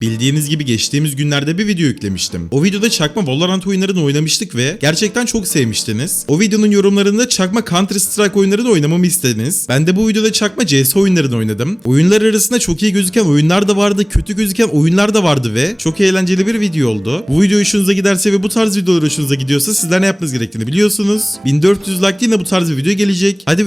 Bildiğiniz gibi geçtiğimiz günlerde bir video yüklemiştim. O videoda çakma Valorant oyunlarını oynamıştık ve gerçekten çok sevmiştiniz. O videonun yorumlarında çakma Counter Strike oyunlarını oynamamı istediniz. Ben de bu videoda çakma CS oyunlarını oynadım. Oyunlar arasında çok iyi gözüken oyunlar da vardı, kötü gözüken oyunlar da vardı ve çok eğlenceli bir video oldu. Bu video hoşunuza giderse ve bu tarz videolar hoşunuza gidiyorsa sizler ne yapmanız gerektiğini biliyorsunuz. 1400 like yine bu tarz bir video gelecek. Hadi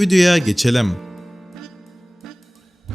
videoya geçelim.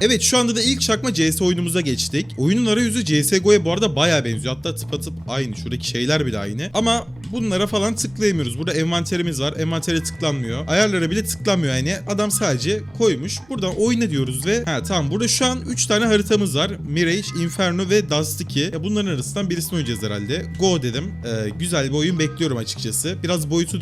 Evet şu anda da ilk çakma CS oyunumuza geçtik. Oyunun arayüzü CSGO'ya bu arada bayağı benziyor. Hatta tıpatıp aynı. Şuradaki şeyler bile aynı. Ama bunlara falan tıklayamıyoruz. Burada envanterimiz var. Envantere tıklanmıyor. Ayarlara bile tıklanmıyor yani. Adam sadece koymuş. Buradan oyna diyoruz ve ha tamam burada şu an 3 tane haritamız var. Mirage, Inferno ve Dust 2. Ya bunların arasından birisini oynayacağız herhalde. Go dedim. Ee, güzel bir oyun bekliyorum açıkçası. Biraz boyutu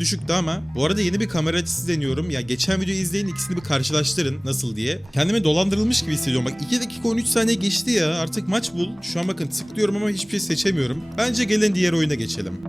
düşüktü ama. Bu arada yeni bir kamera açısı deniyorum. Ya geçen videoyu izleyin ikisini bir karşılaştırın nasıl diye. Kendimi dolandırılmış gibi hissediyorum. Bak 2 dakika 13 saniye geçti ya. Artık maç bul. Şu an bakın tıklıyorum ama hiçbir şey seçemiyorum. Bence gelin diğer oyuna geçelim.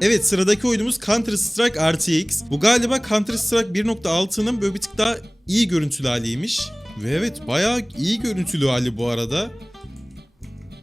Evet sıradaki oyunumuz Counter Strike RTX. Bu galiba Counter Strike 1.6'nın böyle bir tık daha iyi görüntülü haliymiş. Ve evet bayağı iyi görüntülü hali bu arada.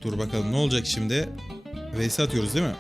Dur bakalım ne olacak şimdi. VS atıyoruz değil mi?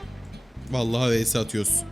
Vallahi VS atıyoruz.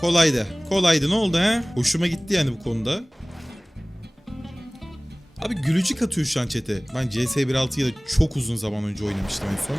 Kolaydı. Kolaydı ne oldu he? Hoşuma gitti yani bu konuda. Abi gülücük atıyor şu an chat'e. Ben CS 1.6'yı da çok uzun zaman önce oynamıştım en son.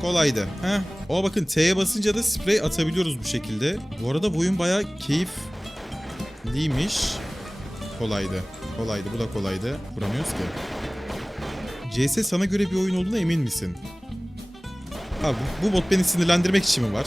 Kolaydı. Heh. O bakın T'ye basınca da sprey atabiliyoruz bu şekilde. Bu arada bu oyun bayağı keyifliymiş. Kolaydı. Kolaydı. Bu da kolaydı. Vuramıyoruz ki. CS sana göre bir oyun olduğuna emin misin? Abi bu, bot beni sinirlendirmek için mi var?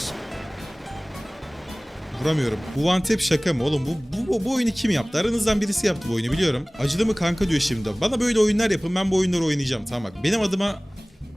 Vuramıyorum. Bu one tap şaka mı oğlum? Bu, bu, bu, oyunu kim yaptı? Aranızdan birisi yaptı bu oyunu biliyorum. Acıdı mı kanka diyor şimdi. Bana böyle oyunlar yapın ben bu oyunları oynayacağım. Tamam bak benim adıma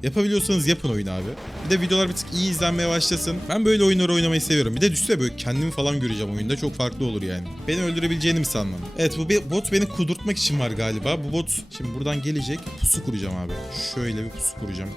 yapabiliyorsanız yapın oyunu abi. Bir de videolar bir tık iyi izlenmeye başlasın. Ben böyle oyunları oynamayı seviyorum. Bir de düşse böyle kendimi falan göreceğim oyunda. Çok farklı olur yani. Beni öldürebileceğini mi sandın? Evet bu bot beni kudurtmak için var galiba. Bu bot şimdi buradan gelecek. Pusu kuracağım abi. Şöyle bir pusu kuracağım.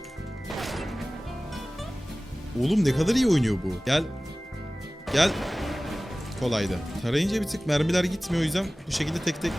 Oğlum ne kadar iyi oynuyor bu. Gel. Gel. Kolaydı. Tarayınca bir tık mermiler gitmiyor o yüzden bu şekilde tek tek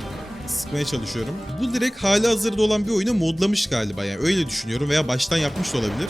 sıkmaya çalışıyorum. Bu direkt hali hazırda olan bir oyunu modlamış galiba yani öyle düşünüyorum veya baştan yapmış da olabilir.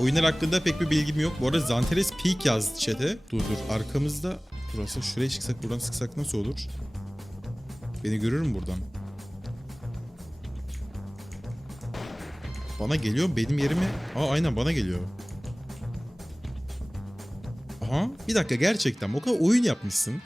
Oyunlar hakkında pek bir bilgim yok. Bu arada Zanteres Peak yazdı chat'e. Dur dur arkamızda. Burası şuraya çıksak buradan sıksak nasıl olur? Beni görür mü buradan? Bana geliyor benim yerime. Aa aynen bana geliyor. Aha bir dakika gerçekten o kadar oyun yapmışsın.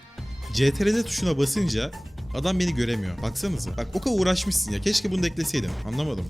CTRL tuşuna basınca adam beni göremiyor. Baksanıza. Bak o kadar uğraşmışsın ya. Keşke bunu da ekleseydim. Anlamadım.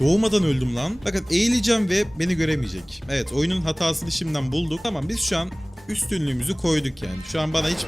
Doğmadan öldüm lan. Bakın eğileceğim ve beni göremeyecek. Evet oyunun hatasını şimdiden bulduk. Tamam biz şu an üstünlüğümüzü koyduk yani. Şu an bana hiç...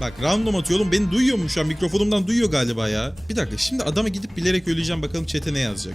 Bak random atıyor oğlum beni duyuyor mu şu an mikrofonumdan duyuyor galiba ya. Bir dakika şimdi adama gidip bilerek öleceğim bakalım chat'e ne yazacak.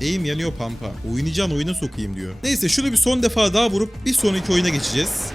Eğim yanıyor pampa. Oynayacağın oyuna sokayım diyor. Neyse şunu bir son defa daha vurup bir sonraki oyuna geçeceğiz.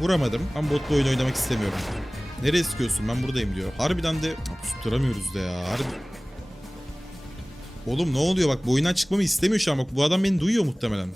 Vuramadım. Ben botlu oyun oynamak istemiyorum. Nereye sıkıyorsun ben buradayım diyor. Harbiden de tutturamıyoruz da ya. Harbi. Oğlum ne oluyor bak bu oyundan çıkmamı istemiyor şu an bak bu adam beni duyuyor muhtemelen.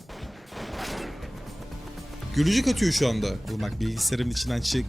Gülücük atıyor şu anda. Oğlum bak bilgisayarımın içinden çık.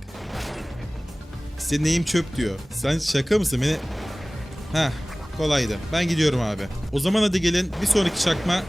Senin neyim çöp diyor. Sen şaka mısın beni... Heh kolaydı. Ben gidiyorum abi. O zaman hadi gelin bir sonraki çakma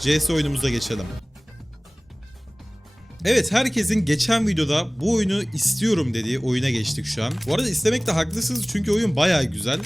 CS oyunumuza geçelim. Evet herkesin geçen videoda bu oyunu istiyorum dediği oyuna geçtik şu an. Bu arada istemekte haklısınız çünkü oyun baya güzel.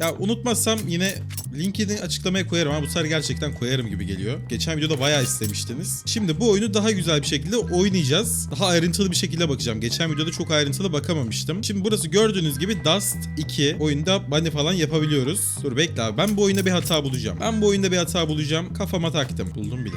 Ya unutmazsam yine linkini açıklamaya koyarım ama bu sefer gerçekten koyarım gibi geliyor. Geçen videoda bayağı istemiştiniz. Şimdi bu oyunu daha güzel bir şekilde oynayacağız. Daha ayrıntılı bir şekilde bakacağım. Geçen videoda çok ayrıntılı bakamamıştım. Şimdi burası gördüğünüz gibi Dust 2 oyunda bunny falan yapabiliyoruz. Dur bekle abi ben bu oyunda bir hata bulacağım. Ben bu oyunda bir hata bulacağım. Kafama taktım. Buldum bile.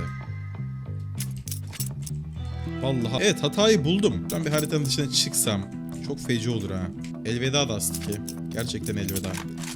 Vallahi evet hatayı buldum. Ben bir haritanın dışına çıksam çok feci olur ha. Elveda Dust 2. Gerçekten elveda.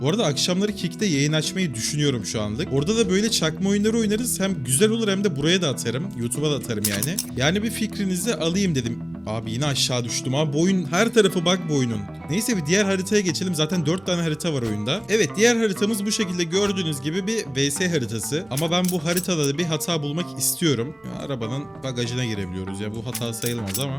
Bu arada akşamları Kick'te yayın açmayı düşünüyorum şu anlık. Orada da böyle çakma oyunları oynarız. Hem güzel olur hem de buraya da atarım. YouTube'a da atarım yani. Yani bir fikrinizi alayım dedim. Abi yine aşağı düştüm abi. Bu oyun her tarafı bak bu oyunun. Neyse bir diğer haritaya geçelim. Zaten 4 tane harita var oyunda. Evet diğer haritamız bu şekilde gördüğünüz gibi bir VS haritası. Ama ben bu haritada da bir hata bulmak istiyorum. Ya, arabanın bagajına girebiliyoruz ya. Bu hata sayılmaz ama.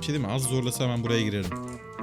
Bir şey değil mi? Az zorlasa hemen buraya girerim.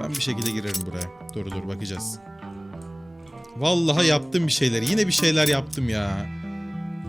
Ben bir şekilde girerim buraya. Dur dur bakacağız. Vallahi yaptım bir şeyler. Yine bir şeyler yaptım ya.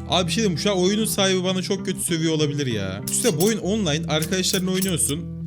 Abi bir şey diyeyim şu an oyunun sahibi bana çok kötü sövüyor olabilir ya. İşte bu oyun online arkadaşlarınla oynuyorsun.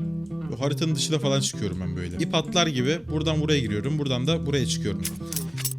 Haritanın dışına falan çıkıyorum ben böyle. İp atlar gibi buradan buraya giriyorum. Buradan da buraya çıkıyorum.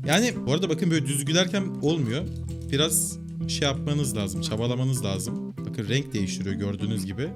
Yani bu arada bakın böyle düz gülerken olmuyor. Biraz şey yapmanız lazım. Çabalamanız lazım. Bakın renk değiştiriyor gördüğünüz gibi.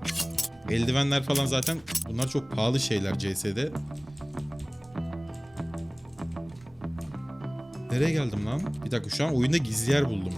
Eldivenler falan zaten bunlar çok pahalı şeyler CS'de. Nereye geldim lan? Bir dakika şu an oyunda gizli yer buldum.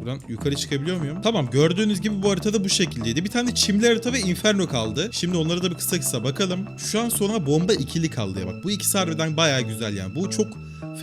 Buradan yukarı çıkabiliyor muyum? Tamam gördüğünüz gibi bu haritada bu şekildeydi. Bir tane çimli harita ve inferno kaldı. Şimdi onlara da bir kısa kısa bakalım. Şu an sona bomba ikili kaldı ya bak. Bu ikisi harbiden baya güzel yani. Bu çok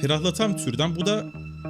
ferahlatan türden. Bu da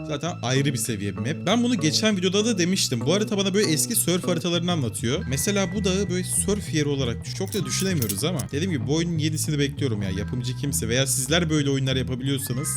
zaten ayrı bir seviye bir map. Ben bunu geçen videoda da demiştim. Bu harita bana böyle eski surf haritalarını anlatıyor. Mesela bu dağı böyle surf yeri olarak çok da düşünemiyoruz ama. Dediğim gibi bu oyunun yenisini bekliyorum ya. Yapımcı kimse veya sizler böyle oyunlar yapabiliyorsanız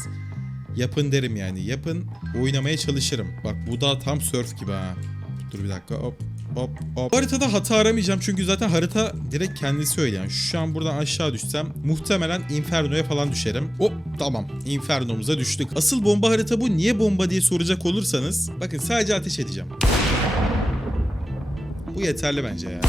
Yapın derim yani. Yapın. Oynamaya çalışırım. Bak bu da tam surf gibi ha. Dur bir dakika. Hop hop hop. Haritada hata aramayacağım çünkü zaten harita direkt kendisi öyle yani. Şu an buradan aşağı düşsem muhtemelen Inferno'ya falan düşerim. Hop tamam. Inferno'muza düştük. Asıl bomba harita bu. Niye bomba diye soracak olursanız. Bakın sadece ateş edeceğim. Bu yeterli bence ya.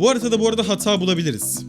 Bu haritada bu arada hata bulabiliriz.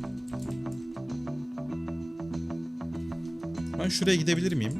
Ben şuraya gidebilir miyim?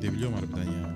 Gidebiliyorum harbiden ya.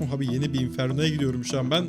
Oh, Abi yeni bir Inferno'ya gidiyorum şu an. Ben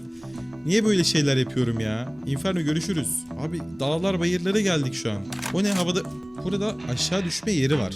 niye böyle şeyler yapıyorum ya? Inferno görüşürüz. Abi dağlar bayırlara geldik şu an. O ne havada? Burada aşağı düşme yeri var.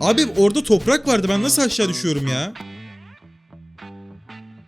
Abi orada toprak vardı. Ben nasıl aşağı düşüyorum ya?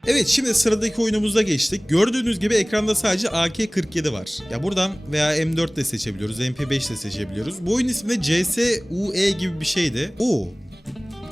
Evet şimdi sıradaki oyunumuza geçtik. Gördüğünüz gibi ekranda sadece AK-47 var. Ya buradan veya M4 de seçebiliyoruz, MP5 de seçebiliyoruz. Bu oyun ismi de CSUE gibi bir şeydi. Oo.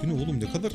Bu ne oğlum ne kadar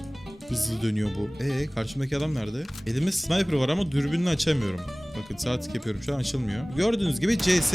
hızlı dönüyor bu. Ee karşımdaki adam nerede? Elimde sniper var ama dürbününü açamıyorum. Bakın sağ tık yapıyorum şu an açılmıyor. Gördüğünüz gibi CS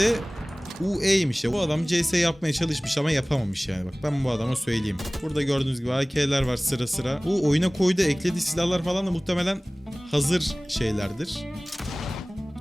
UE'ymiş ya. Bu adam CS yapmaya çalışmış ama yapamamış yani. Bak ben bu adama söyleyeyim. Burada gördüğünüz gibi AK'ler var sıra sıra. Bu oyuna koyduğu eklediği silahlar falan da muhtemelen hazır şeylerdir.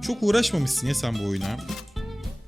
Çok uğraşmamışsın ya sen bu oyuna.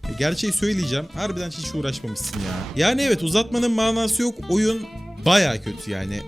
E, Gerçeği söyleyeceğim. Harbiden hiç uğraşmamışsın ya. Yani evet uzatmanın manası yok. Oyun baya kötü yani.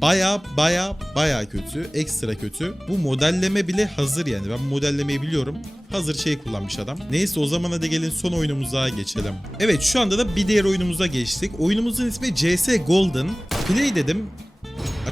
Baya baya baya kötü. Ekstra kötü. Bu modelleme bile hazır yani. Ben modellemeyi biliyorum. Hazır şey kullanmış adam. Neyse o zaman hadi gelin son oyunumuza geçelim. Evet şu anda da bir diğer oyunumuza geçtik. Oyunumuzun ismi CS Golden. Play dedim.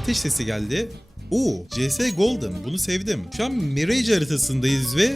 Ateş sesi geldi. Oo, CS Golden. Bunu sevdim. Şu an Mirage haritasındayız ve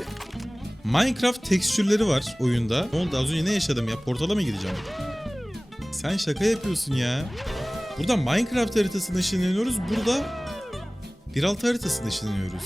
Minecraft tekstürleri var oyunda. Ne oldu az önce ne yaşadım ya? Portala mı gireceğim? Sen şaka yapıyorsun ya. Burada Minecraft haritasına ışınlanıyoruz. Burada 1.6 haritasına ışınlanıyoruz.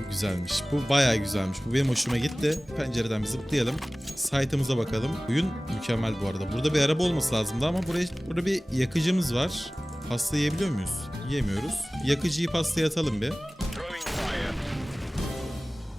Bu güzelmiş. Bu bayağı güzelmiş. Bu benim hoşuma gitti. Pencereden bir zıplayalım. Site'ımıza bakalım. Oyun mükemmel bu arada. Burada bir araba olması lazımdı ama buraya burada bir yakıcımız var. Pasta yiyebiliyor muyuz? Yiyemiyoruz. Yakıcıyı pastaya atalım bir.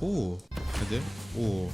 Oo. Hadi. Oo.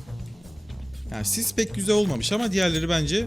Yani sis pek güzel olmamış ama diğerleri bence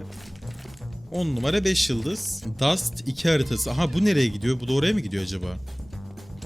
10 numara 5 yıldız. Dust 2 haritası. Aha bu nereye gidiyor? Bu da oraya mı gidiyor acaba?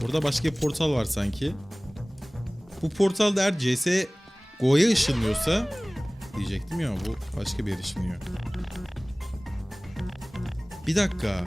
Burada başka bir portal var sanki. Bu portalda eğer CS Go'ya ışınlıyorsa diyecektim ya bu başka bir yere ışınlıyor. Bir dakika.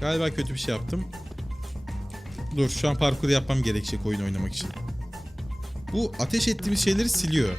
Galiba kötü bir şey yaptım. Dur şu an parkur yapmam gerekecek oyun oynamak için. Bu ateş ettiğimiz şeyleri siliyor.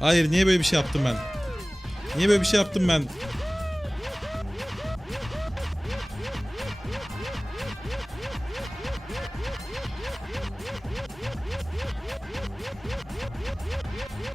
Hayır niye böyle bir şey yaptım ben? Niye böyle bir şey yaptım ben?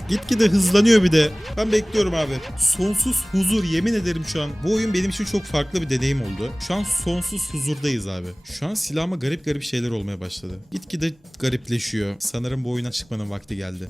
Gitgide hızlanıyor bir de. Ben bekliyorum abi. Sonsuz huzur yemin ederim şu an. Bu oyun benim için çok farklı bir deneyim oldu. Şu an sonsuz huzurdayız abi. Şu an silahıma garip garip şeyler olmaya başladı. Gitgide garipleşiyor. Sanırım bu oyuna çıkmanın vakti geldi.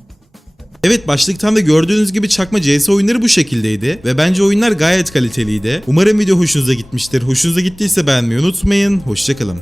Evet başlıktan da gördüğünüz gibi çakma CS oyunları bu şekildeydi ve bence oyunlar gayet kaliteliydi. Umarım video hoşunuza gitmiştir. Hoşunuza gittiyse beğenmeyi unutmayın. Hoşçakalın.